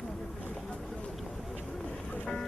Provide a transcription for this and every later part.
Thank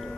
you.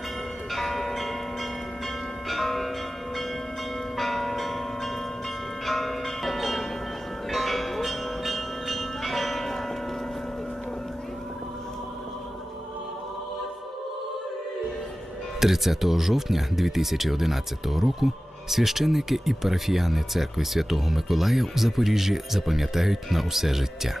– 30 жовтня 2011 року священники і парафіяни церкви Святого Миколая у Запоріжжі запам'ятають на усе життя.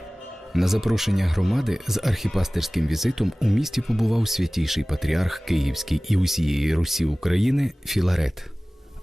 На запрошення громади з архіпастерським візитом у місті побував святійший патріарх Київський і усієї Русі України Філарет,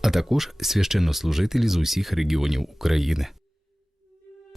а також священнослужителі з усіх регіонів України.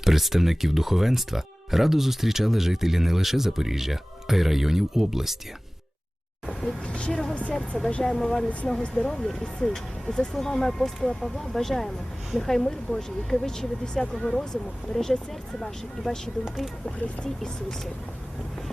Представників духовенства радо зустрічали жителі не лише Запоріжжя, а й районів області. Від щирого серця бажаємо вам міцного здоров'я і сил. І за словами апостола Павла бажаємо, нехай мир Божий, який вище від усякого розуму, береже серце ваше і ваші думки у Христі Ісусі.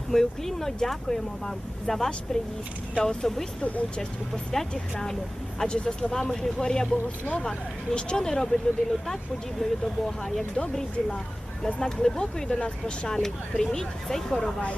Ми уклінно дякуємо вам за ваш приїзд та особисту участь у посвяті храму. Адже за словами Григорія Богослова, ніщо не робить людину так подібною до Бога, як добрі діла. На знак глибокої до нас пошани прийміть цей коровай.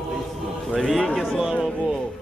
Христу! Навіки слава Богу!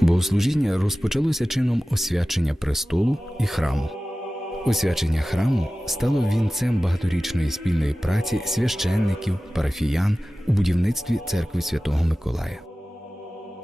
Богослужіння розпочалося чином освячення престолу і храму. Освячення храму стало вінцем багаторічної спільної праці священників, парафіян у будівництві церкви Святого Миколая.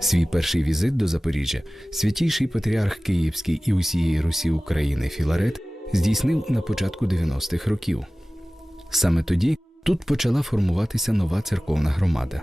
Свій перший візит до Запоріжжя святійший патріарх Київський і усієї Русі України Філарет здійснив на початку 90-х років. Саме тоді тут почала формуватися нова церковна громада.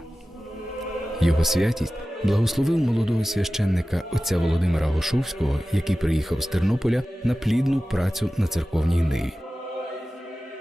Його святість благословив молодого священника отця Володимира Гошовського, який приїхав з Тернополя на плідну працю на церковній ниві.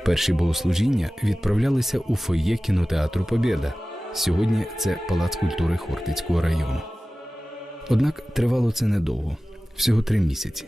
Перші богослужіння відправлялися у фоє кінотеатру Побєда. Сьогодні це Палац культури Хортицького району. Однак тривало це недовго всього три місяці.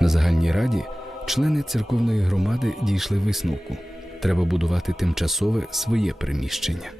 На загальній раді члени церковної громади дійшли висновку треба будувати тимчасове своє приміщення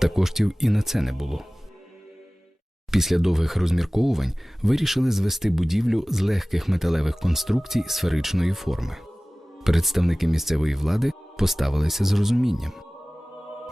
та коштів і на це не було. Після довгих розмірковувань вирішили звести будівлю з легких металевих конструкцій сферичної форми. Представники місцевої влади поставилися з розумінням.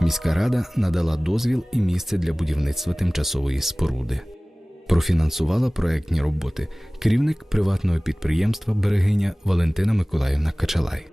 Міська рада надала дозвіл і місце для будівництва тимчасової споруди. Профінансувала проектні роботи керівник приватного підприємства Берегиня Валентина Миколаївна Качалай.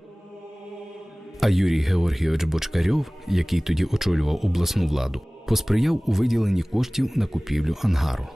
А Юрій Георгійович Бочкарьов, який тоді очолював обласну владу, посприяв у виділенні коштів на купівлю ангару.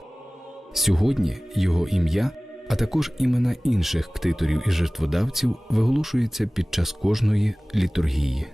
Сьогодні його ім'я, а також імена інших ктиторів і жертводавців виголошуються під час кожної літургії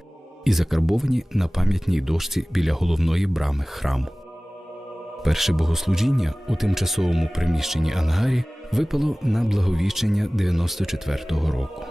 і закарбовані на пам'ятній дошці біля головної брами храму. Перше богослужіння у тимчасовому приміщенні ангарі випало на благовіщення 94-го року.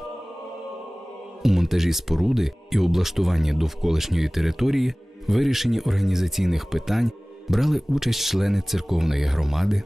У монтажі споруди і облаштуванні довколишньої території, вирішенні організаційних питань брали участь члени церковної громади,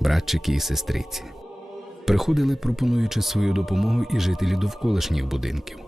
братчики і сестриці. Приходили, пропонуючи свою допомогу і жителі довколишніх будинків.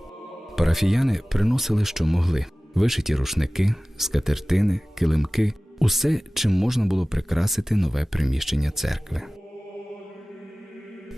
Парафіяни приносили, що могли: вишиті рушники, скатертини, килимки, усе, чим можна було прикрасити нове приміщення церкви.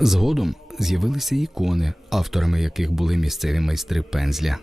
Згодом з'явилися ікони, авторами яких були місцеві майстри пензля.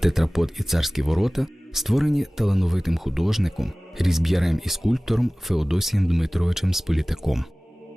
Тетрапод і царські ворота створені талановитим художником, різьб'ярем і скульптором Феодосієм Дмитровичем Сполітаком.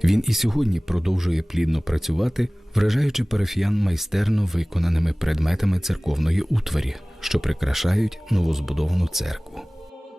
Він і сьогодні продовжує плідно працювати, вражаючи парафіян майстерно виконаними предметами церковної утварі, що прикрашають новозбудовану церкву.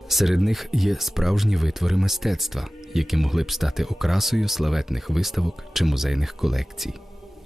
Серед них є справжні витвори мистецтва, які могли б стати окрасою славетних виставок чи музейних колекцій.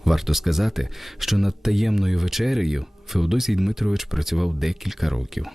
Варто сказати, що над таємною вечерею Феодосій Дмитрович працював декілька років.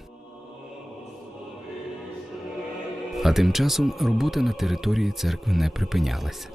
А тим часом робота на території церкви не припинялася.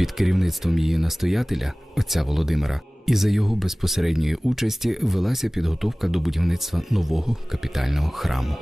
Під керівництвом її настоятеля, отця Володимира, і за його безпосередньої участі велася підготовка до будівництва нового капітального храму.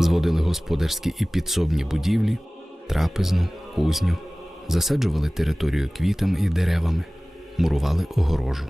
Зводили господарські і підсобні будівлі, трапезну, кузню, засаджували територію квітами і деревами, мурували огорожу.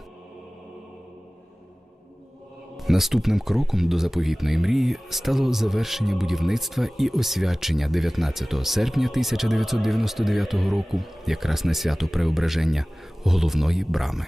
Наступним кроком до заповітної мрії стало завершення будівництва і освячення 19 серпня 1999 року, якраз на свято Преображення, головної брами.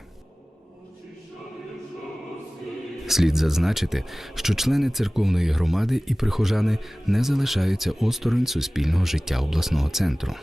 Слід зазначити, що члени церковної громади і прихожани не залишаються осторонь суспільного життя обласного центру.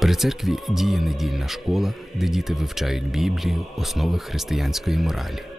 При церкві діє недільна школа, де діти вивчають Біблію, основи християнської моралі.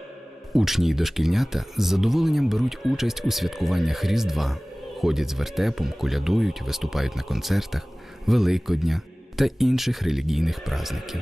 Учні й дошкільнята з задоволенням беруть участь у святкуваннях Різдва, ходять з вертепом, колядують, виступають на концертах, Великодня та інших релігійних праздників.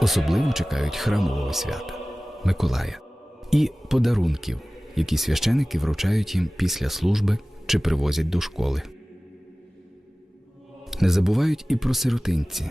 Особливо чекають храмового свята Миколая і подарунків, які священики вручають їм після служби чи привозять до школи. Не забувають і про сиротинці.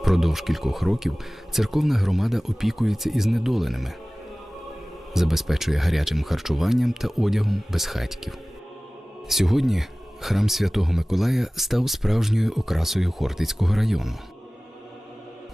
Впродовж кількох років церковна громада опікується із недоленими, забезпечує гарячим харчуванням та одягом безхатьків. Сьогодні храм Святого Миколая став справжньою окрасою Хортицького району.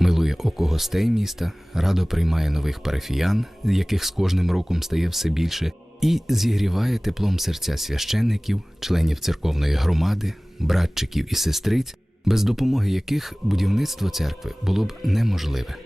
Милує око гостей міста, радо приймає нових парафіян, яких з кожним роком стає все більше, і зігріває теплом серця священників, членів церковної громади, братчиків і сестриць, без допомоги яких будівництво церкви було б неможливе.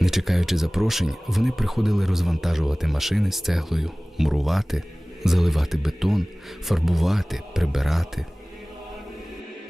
Не чекаючи запрошень, вони приходили розвантажувати машини з цеглою, мурувати, заливати бетон, фарбувати, прибирати.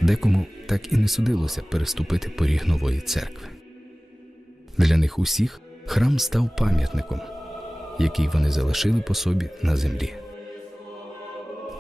Декому так і не судилося переступити поріг нової церкви. Для них усіх храм став пам'ятником, який вони залишили по собі на землі.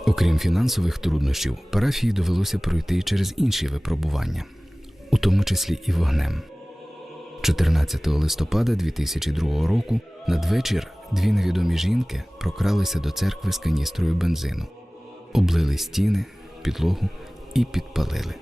Окрім фінансових труднощів, парафії довелося пройти через інші випробування, у тому числі і вогнем. 14 листопада 2002 року надвечір дві невідомі жінки прокралися до церкви з каністрою бензину, облили стіни, підлогу і підпалили.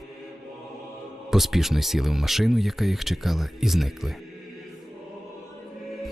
Поспішно сіли в машину, яка їх чекала, і зникли.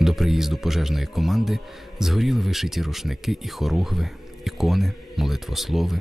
До приїзду пожежної команди згоріли вишиті рушники і хоругви, ікони, молитвослови,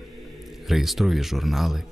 реєстрові журнали,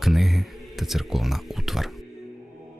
книги та церковна утвар.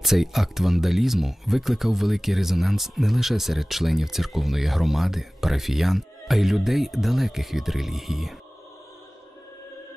Цей акт вандалізму викликав великий резонанс не лише серед членів церковної громади, парафіян, а й людей, далеких від релігії.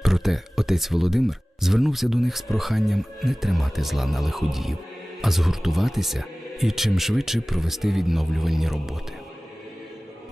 Проте отець Володимир звернувся до них з проханням не тримати зла на лиходіїв, а згуртуватися і чим швидше провести відновлювальні роботи.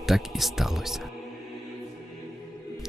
Так і сталося.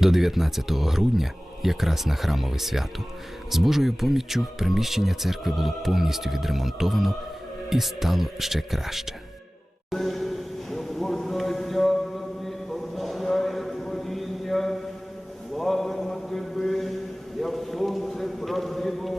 До 19 грудня, якраз на храмове свято, з Божою поміччю приміщення церкви було повністю відремонтовано і стало ще краще.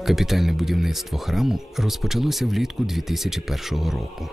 Капітальне будівництво храму розпочалося влітку 2001 року.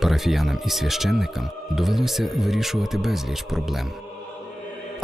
Парафіянам і священникам довелося вирішувати безліч проблем.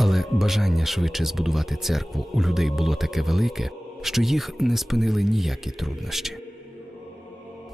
Але бажання швидше збудувати церкву у людей було таке велике, що їх не спинили ніякі труднощі.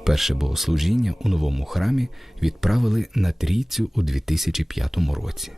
Перше богослужіння у новому храмі відправили на трійцю у 2005 році.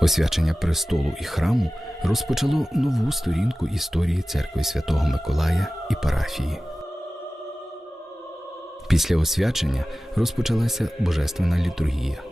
Освячення престолу і храму розпочало нову сторінку історії церкви Святого Миколая і парафії. Після освячення розпочалася божественна літургія.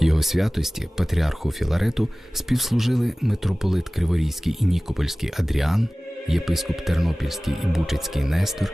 Його святості патріарху Філарету співслужили митрополит Криворізький і Нікопольський Адріан, єпископ Тернопільський і Бучицький Нестор,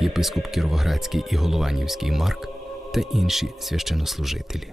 єпископ Кіровоградський і Голованівський Марк та інші священнослужителі.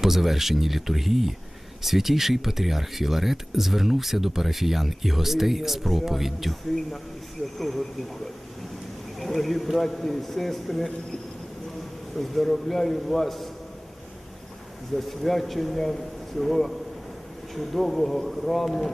По завершенні літургії святійший патріарх Філарет звернувся до парафіян і гостей з проповіддю. Дорогі браті і сестри, поздоровляю вас з освяченням цього чудового храму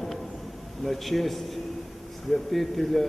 на честь святителя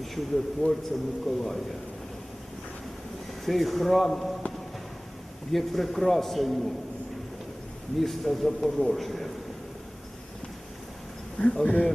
і чудотворця Миколая. Цей храм є прикрасою міста Запорожжя. Але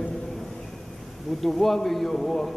будували його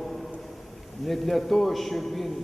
не для того, щоб він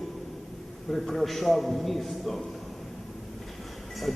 прикрашав місто,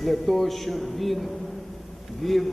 для того, щоб він вів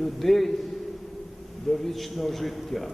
людей до вічного життя,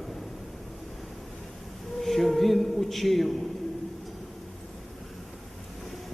щоб він учив,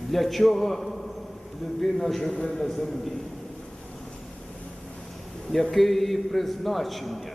для чого людина живе на землі, яке її призначення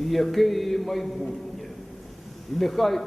і яке її майбутнє. І нехай,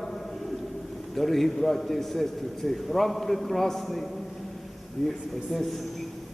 дорогі браті і сестри, цей храм прекрасний, і отець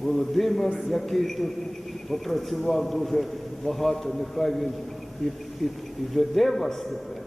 Володимир, який тут попрацював дуже багато, нехай він і, і, і веде вас тепер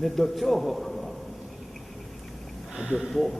не до цього храму, а до того.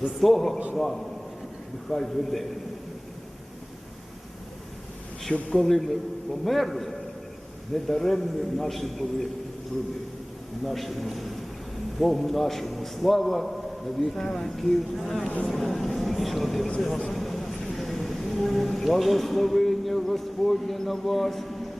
До того храму нехай веде. Щоб коли ми померли, не даремні наші були труди. Нашому Богу нашому слава на віки віків. Благословення Господнє на вас,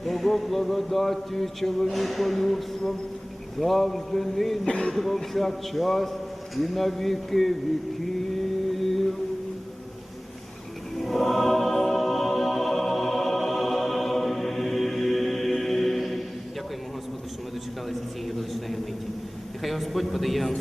того благодаттю і чоловіколюбством, завжди нині і повсякчас і на віки віків.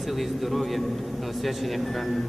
Сили і здоров'я на освячення храмів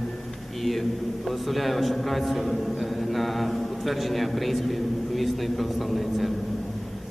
і благословляє вашу працю е, на утвердження Української помісної православної церкви.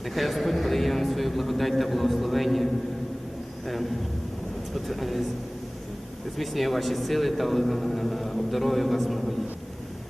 Нехай Господь подає вам свою благодать та благословення, е, е, зміцнює ваші сили та обдарує вас.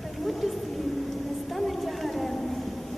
Хай бути світ не стане тягарем,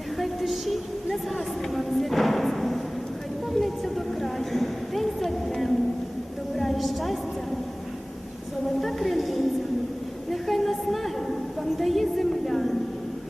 нехай в душі не згасне вам зірниця, хай повниться до краю, день за днем, добра і щастя, золота криниця, нехай наснаги вам дає земля,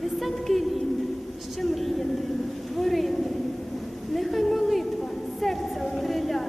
десятки літ ще мріяти, творити, нехай молитва серця окриля,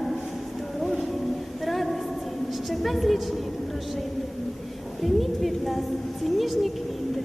здоров'я, радості, ще безліч літ прожити. Прийміть від нас ці ніжні квіти,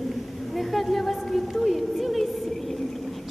нехай для вас квітує цілий світ,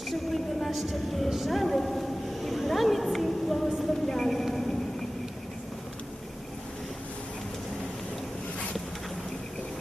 щоб ви до нас ще приїжджали і в храмі цим благословляли.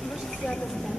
Ваше святосте,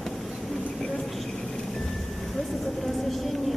високопреосвященні,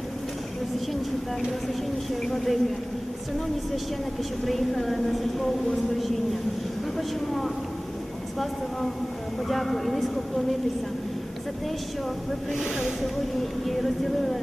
просвященніші та преосвященніші владики, шановні священники, що приїхали на святкове богослужіння, ми хочемо скласти вам подяку і низько вклонитися за те, що ви приїхали сьогодні і розділили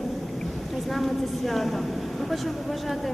з нами це свято. Ми хочемо побажати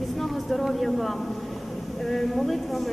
міцного здоров'я вам, е, молитвами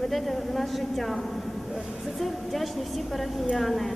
ведете в нас життя. За це вдячні всі парафіяни.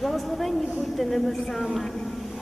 Благословенні будьте небесами.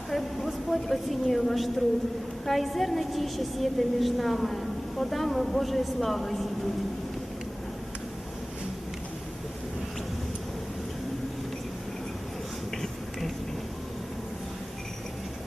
Хай Господь оцінює ваш труд, хай зерна ті, що сієте між нами, плодами Божої слави зійдуть.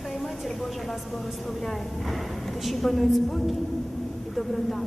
Хай матір Божа вас благословляє, душі панують спокій і доброта.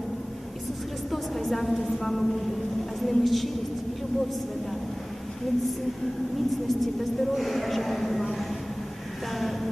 Ісус Христос хай завжди з вами буде, а з ними щирість і любов свята, Міц- міцності та здоров'я бажаємо вам. Та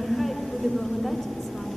нехай буде благодать з вами.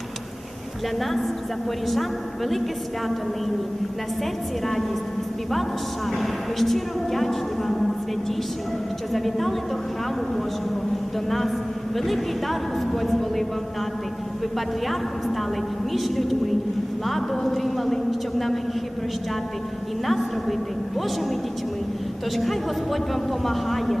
Для нас, запоріжан, велике свято нині, на серці радість, співа душа. Ми щиро вдячні вам, святіші, що завітали до храму Божого, до нас. Великий дар Господь зволив вам дати. Ви патріархом стали між людьми, владу отримали, щоб нам гріхи прощати і нас робити Божими дітьми. Тож хай Господь вам помагає,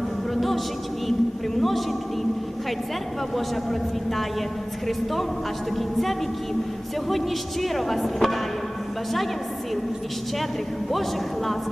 продовжить вік, примножить літ. Хай церква Божа процвітає з Христом аж до кінця віків. Сьогодні щиро вас вітаємо, бажаєм сил і щедрих Божих ласк.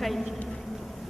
Хай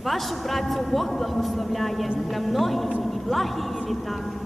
вашу працю Бог благословляє на многії і благії літа.